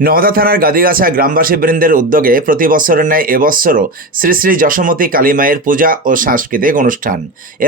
নওদা থানার গাদিগাছা গ্রামবাসী বৃন্দের উদ্যোগে প্রতি বছরের ন্যায় এবছরও শ্রী শ্রী যশোমতী কালীমায়ের পূজা ও সাংস্কৃতিক অনুষ্ঠান।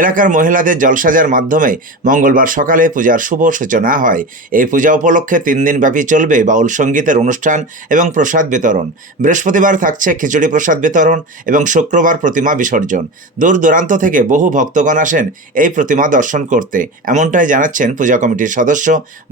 এলাকার মহিলাদের জলসাজার মাধ্যমে মঙ্গলবার সকালে পূজার শুভ সূচনা হয়। এই পূজা উপলক্ষে তিন দিনব্যাপী চলবে বাউল সঙ্গীতের অনুষ্ঠান এবং প্রসাদ বিতরণ। বৃহস্পতিবার থাকছে খিচুড়ি প্রসাদ বিতরণ এবং শুক্রবার প্রতিমা বিসর্জন। দূর দূরান্ত থেকে বহু ভক্তগণ আসেন এই প্রতিমা দর্শন করতে। এমনটাই জানাচ্ছেন পূজা কমিটির সদস্য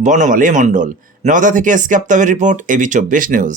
বনমালী মণ্ডল। নওদা থেকে এসকে এসকাপ্তাবের রিপোর্ট এবি চব্বিশ নিউজ।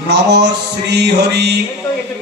নম শ্রী হরি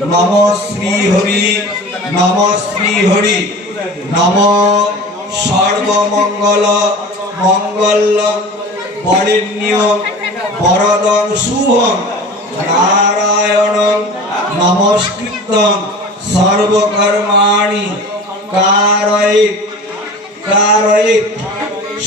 নম শ্রী হরি নম শ্রী হরি নম সর্বমঙ্গল মঙ্গল বরেণ্য, বরদং শুভং নারায়ণ, নমস্কৃত, সর্বকর্মাণি, কারয়িত কারয়িত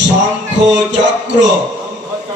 শঙ্খ চক্র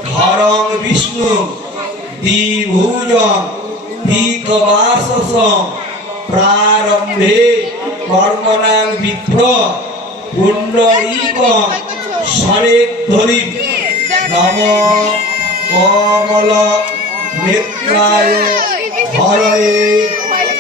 ধরং বিষ্ণু দ্বিভুজ ভীতবাসস প্রারম্ভে কর্মণাং বিপ্র পুণ্ডরীক সরেদ্ধরি নম কমল নেত্রায়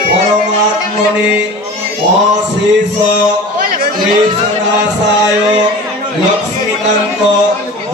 পরমাত্মনে অশেষ ক্লেশনাশায় লক্ষ্মীকান্ত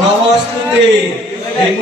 নমস্তুতে। এই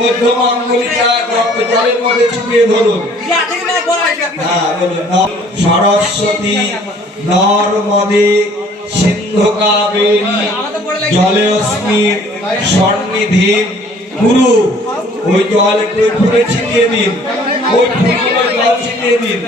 আঙ্গুলিটা জলের মধ্যে চুপিয়ে ধরুন। হ্যাঁ। নম- সরস্বতী নর্মদে সিন্ধু কাবেরী জলেস্মিন সন্নিধি গুরু। ওই জল একটু ফুলে ছিটিয়ে দিন। ওই ফুলগুলো জল ছিটিয়ে দিন।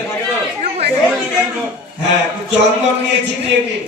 হ্যাঁ চন্দন নিয়ে ছিটিয়ে দিন।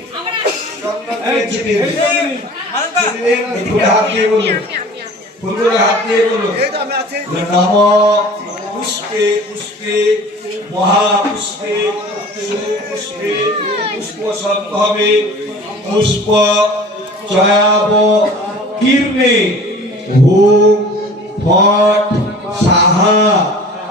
চন্দন নিয়ে ছিটিয়ে দিন। হাত দিয়ে বলুন। ফুলগুলো হাত দিয়ে বলুন। নম পুষ্পে পুষ্পে মহাপুষ্পে সুপুষ্পে পুষ্প সম্ভবে পুষ্প চয়াব কীর্ণে ভূম ফট সাহা।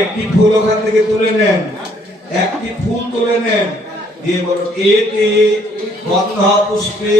একটি ফুল ওখান থেকে তুলে নেন একটি ফুল তুলে নেন। বলো এতে গন্ধ পুষ্পে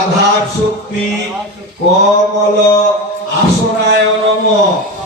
আধার শক্তি কমল আসনায় নম।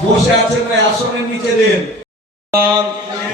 বসে আছেন আসনের নিচে দেন।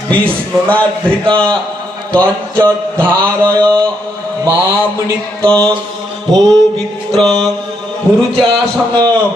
বিষ্ণুনাধৃতা তঞ্চধারয় মাম নিত্যং পবিত্রং পুরুচাসনম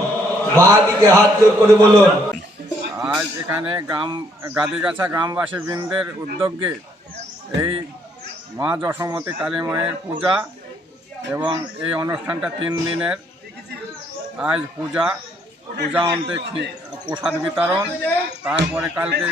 বাদিকে হাত জোর করে বলুন। আজ এখানে গ্রাম, গাদিগাছা গ্রামবাসী বৃন্দের উদ্যোগে এই মা যশোমতী কালী মায়ের পূজা এবং এই অনুষ্ঠানটা তিন দিনের। আজ পূজা পূজা অন্তে প্রসাদ বিতরণ তারপরে কালকে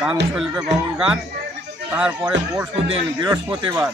গান চলবে বাউল গান তারপরে পরশু দিন বৃহস্পতিবার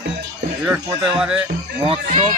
বৃহস্পতিবারে মহোৎসব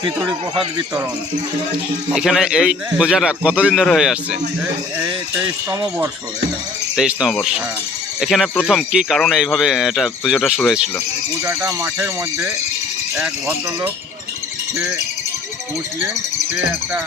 খিচুড়ি প্রসাদ বিতরণ। এখানে এই পূজাটা কতদিন ধরে হয়ে আসছে? এই- তেইশতম বর্ষ এটা। তেইশতম বর্ষ। হ্যাঁ। এখানে প্রথম কি কারণে এইভাবে এটা পুজোটা শুরু হয়েছিল? পূজাটা মাঠের মধ্যে এক ভদ্রলোক, সে মুসলিম, সে একটা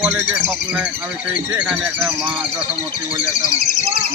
বলে যে স্বপ্নে আমি পেয়েছি, এখানে একটা মা দশমতী বলে একটা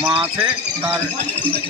মা আছে, তার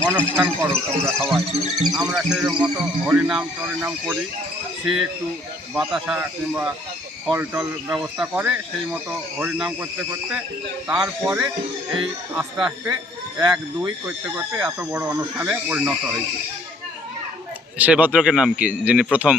অনুষ্ঠান করো তোমরা সবাই। আমরা সেই মতো হরিনাম টরিনাম করি, সে একটু বাতাসা কিংবা ফল টল ব্যবস্থা করে, সেই মতো হরিনাম করতে করতে, তারপরে এই আস্তে আস্তে এক দুই করতে করতে এত বড় অনুষ্ঠানে পরিণত হয়েছে। সেই ভদ্রকের নাম কি যিনি প্রথম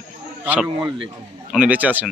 কালু মল্লিক। উনি বেঁচে আছেন?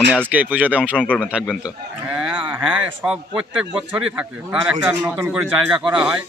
উনি আজকে এই পুজোতে অংশগ্রহণ করবেন থাকবেন তো? হ্যাঁ হ্যাঁ সব প্রত্যেক বছরই থাকে। তার একটা নতুন করে জায়গা করা হয়।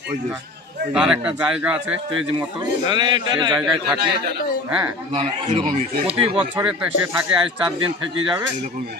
তার একটা জায়গা আছে স্টেজ মতো। সেই জায়গায় থাকে। হ্যাঁ প্রতি বছরে সে থাকে আজ চার দিন থেকে যাবে।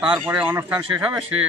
তারপরে অনুষ্ঠান শেষ হবে সে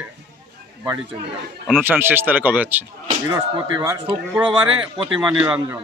বাড়ি চলে যাবে অনুষ্ঠান শেষ তাহলে কবে হচ্ছে? বৃহস্পতিবার শুক্রবারে প্রতিমা নিরঞ্জন।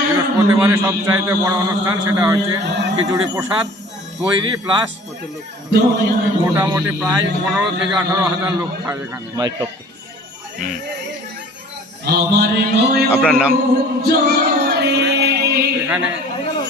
বৃহস্পতিবারে সবচাইতে বড় অনুষ্ঠান সেটা হচ্ছে খিচুড়ি প্রসাদ তৈরি প্লাস মোটামুটি প্রায় পনেরো থেকে আঠারো হাজার লোক খায় এখানে। হুম। আপনার নাম? এখানে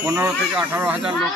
পনেরো থেকে আঠারো হাজার লোক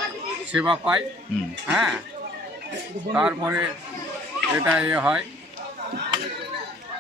সেবা পায়। হ্যাঁ। তারপরে এটা এ হয়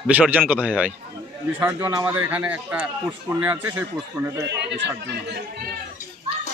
বিসর্জন কোথায় হয়? বিসর্জন আমাদের এখানে একটা পুষ্কুণ্যে আছে সেই পুষ্কুণ্যতে বিসর্জন হয়।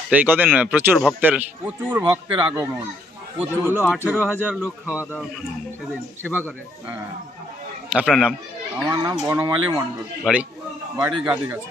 তো এই কদিন প্রচুর ভক্তের প্রচুর ভক্তের আগমন প্রচুর হলো আঠেরো হাজার লোক খাওয়া দাওয়া সেদিন সেবা করে। হ্যাঁ। আপনার নাম? আমার নাম বনমালী মণ্ডল। বাড়ি? বাড়ি গাদি গাছে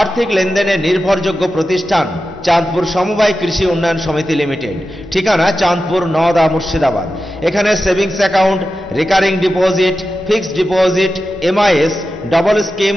আর্থিক লেনদেনের নির্ভরযোগ্য প্রতিষ্ঠান চাঁদপুর সমবায় কৃষি উন্নয়ন সমিতি লিমিটেড। ঠিকানা চাঁদপুর নওদা মুর্শিদাবাদ। এখানে savings account, recurring deposit, fixed deposit, MIS, double scheme